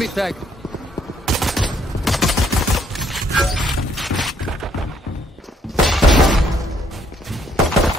Enemy tag.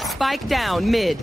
Spike down mid.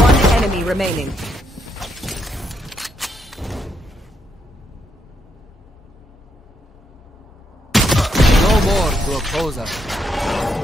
One enemy remaining. No more to oppose us.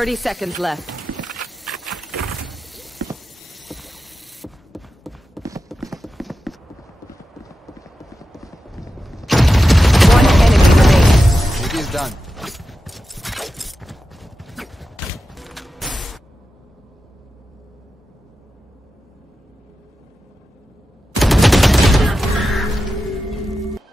30 seconds left. One enemy remaining. It is done.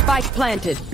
Spike planted.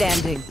Standing.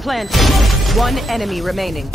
Planted. One enemy remaining.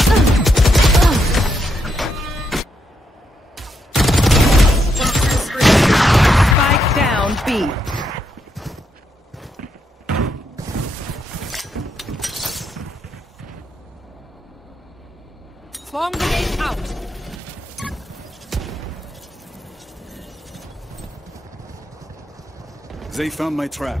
They found my trap.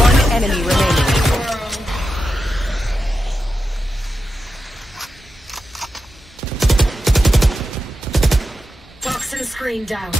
One enemy remaining. Toxin screen down.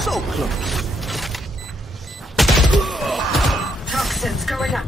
So close. Toxins going up.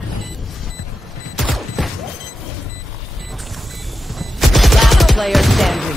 Last player standing.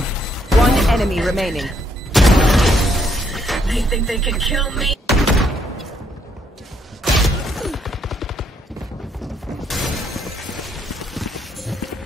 One enemy remaining. They think they can kill me?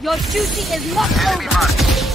Your duty is not over.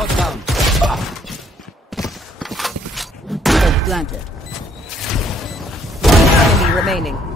Shot down. Planted. One enemy remaining.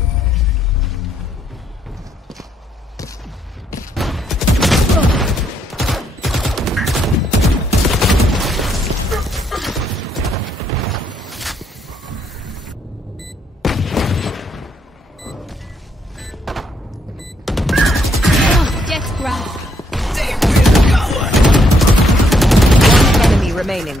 Remaining.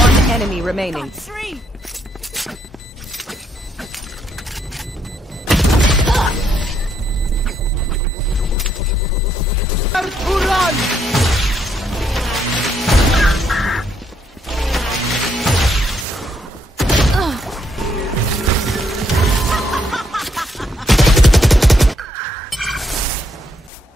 One enemy remaining. Three.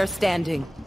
Player standing.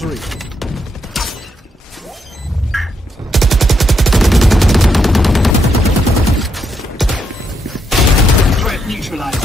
Three. Threat neutralized.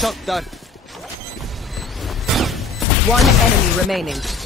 Shot done. One enemy remaining.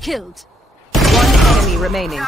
Killed. One enemy remaining.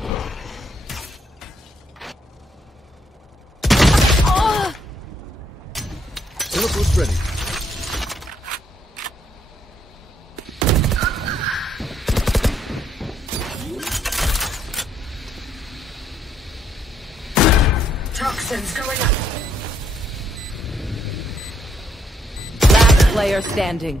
Player standing.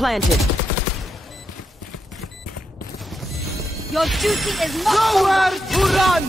Planted. Your duty is not over. to run!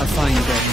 A fine day.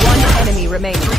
One enemy remaining.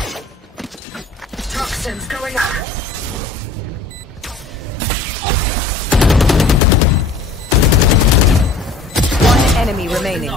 Toxins going up. One enemy remaining.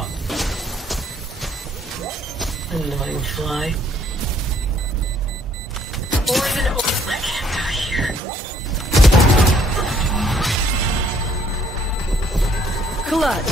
Annoying fly. Ores and ore. I can't die here. Clutch.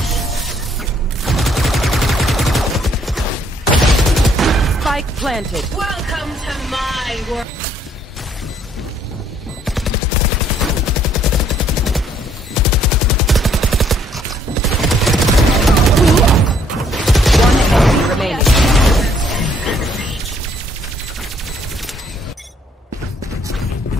Spike planted. Welcome to my world.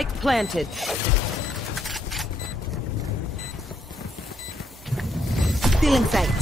Spike planted. Stealing sight.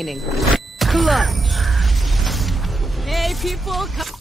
Remaining. Clutch. Hey, people, come.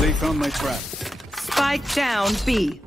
They found my trap. Spike down B.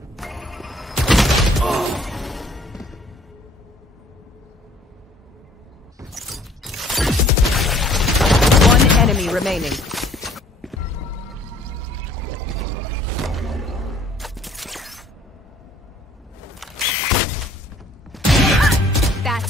One enemy remaining.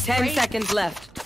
Ten great. seconds left.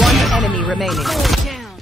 One enemy remaining. Down.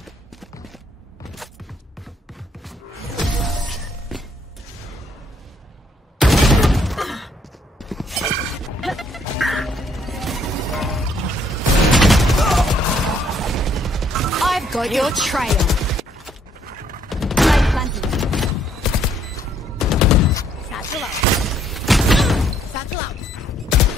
I've got your trail.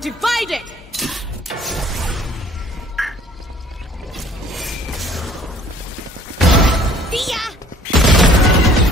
Divided! See ya!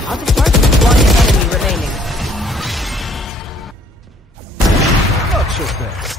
Out of target. One enemy remaining. Not your best.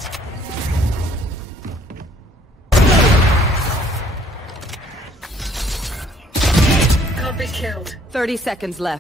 Can't be killed. Thirty seconds left.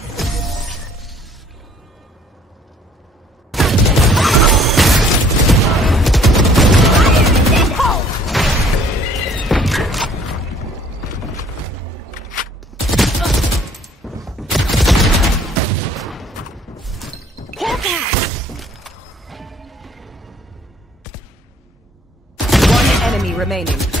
Remaining.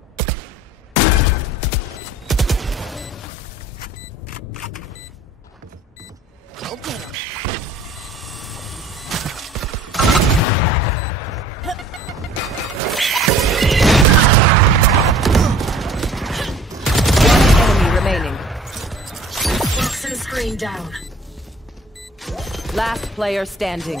Player standing.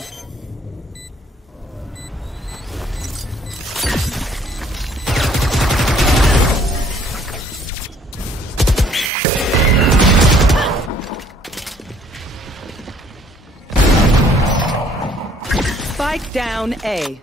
Spike down A.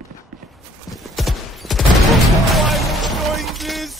This?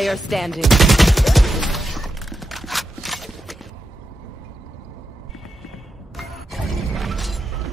Player standing.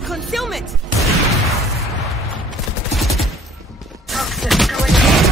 Concealment! Toxin going in.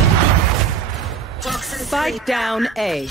Toxin Spike down A.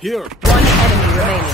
Here. One enemy remaining.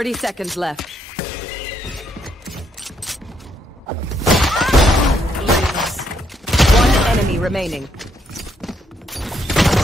30 seconds left. One enemy remaining.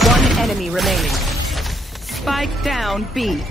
One enemy remaining. Spike down B.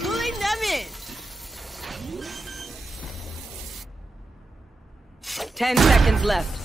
Them in. Ten seconds left.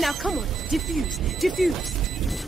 Now, come on. Diffuse, diffuse.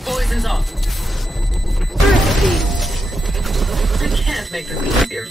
Poison's off. Thrifty. I can't make this easier.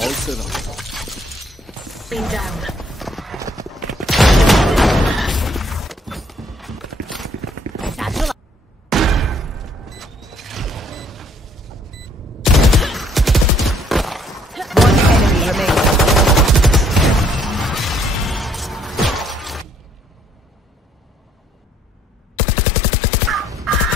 All set up. Being down.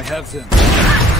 I have them.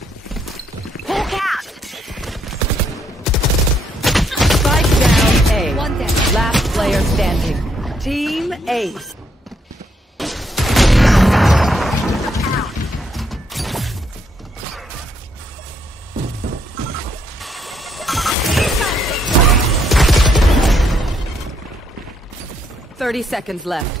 30 seconds left.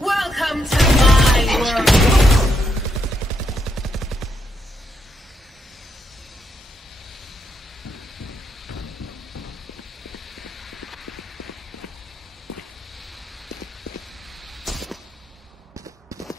Welcome to my world.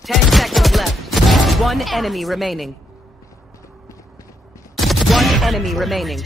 Ten seconds left. One enemy remaining. One enemy remaining.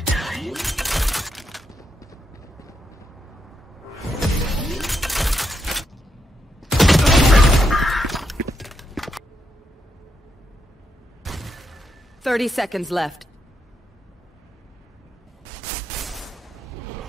Thirty seconds left.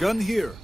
Gun here.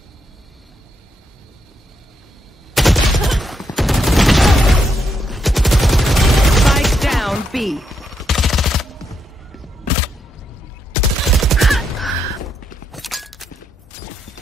Spike down B.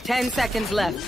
Ten seconds left.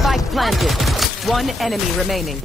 Spike planted. One enemy remaining.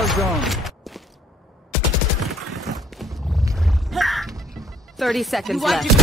Hostile zone. Thirty seconds You want left. to?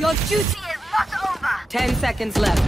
Your duty is not over. Ten seconds left.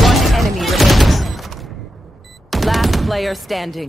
One enemy remaining. Last player standing.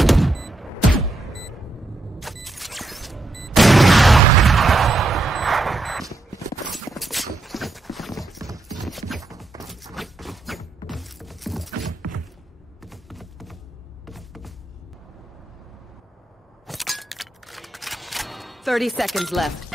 Thirty seconds left.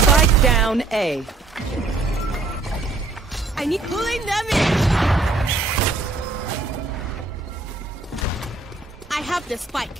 Spike down A. I need pulling them in. I have the spike.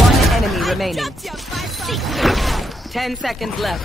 One enemy remaining. Ten seconds left.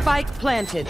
Spike planted.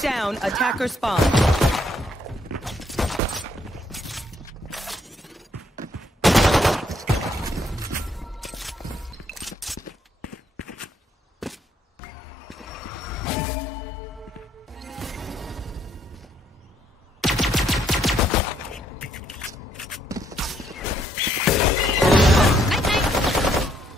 Down, attacker spawn.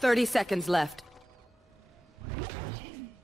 Thirty seconds left.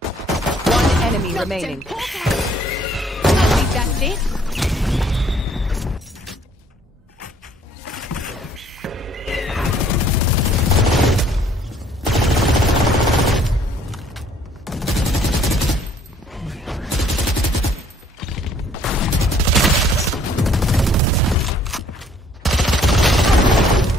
One enemy remaining. That's it.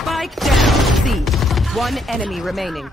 Spike down. C. One enemy remaining.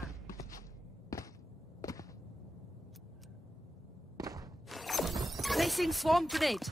Swarm grenade.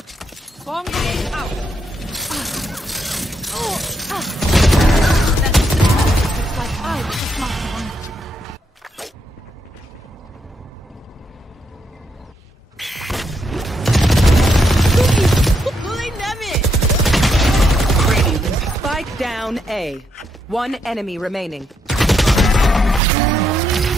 Swarm grenade out. Oh, ah. That's Looks like I was the down A. One enemy remaining.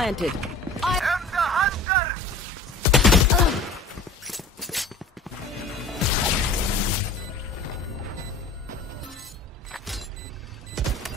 Planted.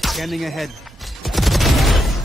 Scanning ahead.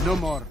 No more.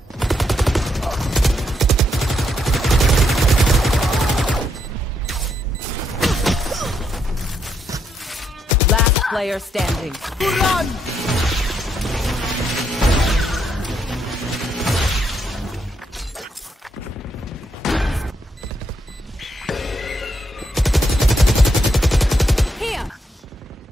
Last player standing. Here.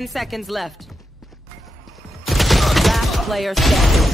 Ten seconds left. Last player standing.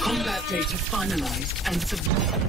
Combat data finalized and submitted.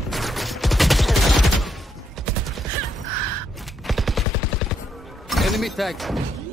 Enemy tag.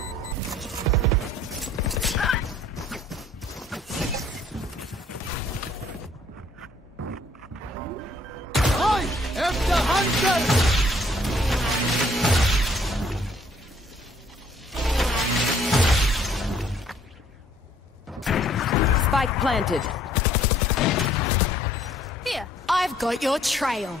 I've got your trail.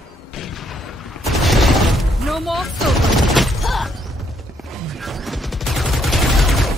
No more silver.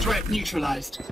Threat neutralized.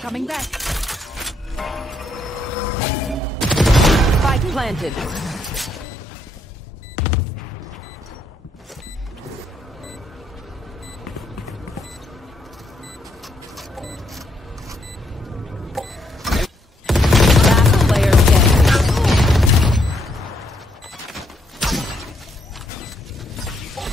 Coming back.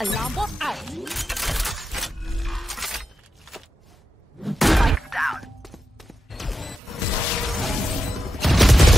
Alarm bot out. Spike down.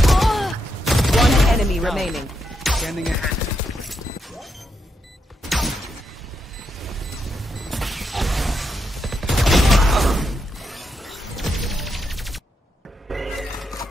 Oh, One enemy remaining. Scanning ahead.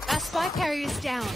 that spy carrier's down.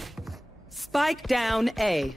Spike down A.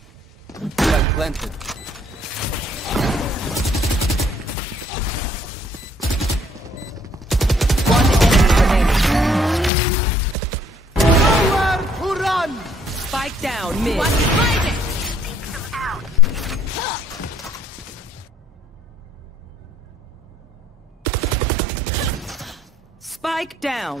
down.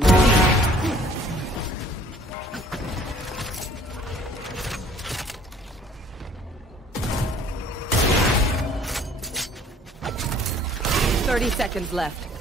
Thirty seconds left.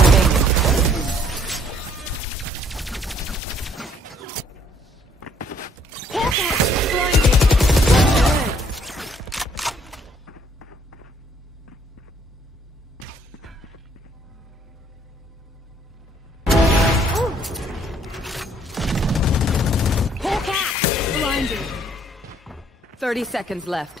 30 seconds left.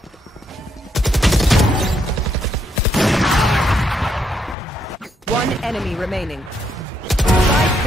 One enemy remaining.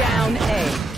Down A.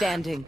standing.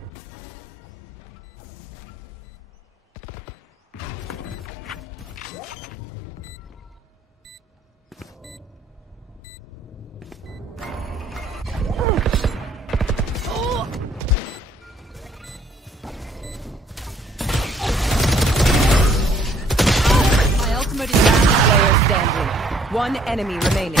Ultimate is Player standing. One enemy remaining.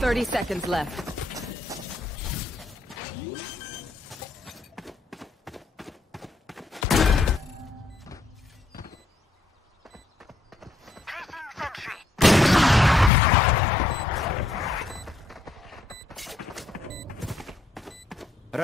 Thirty seconds left.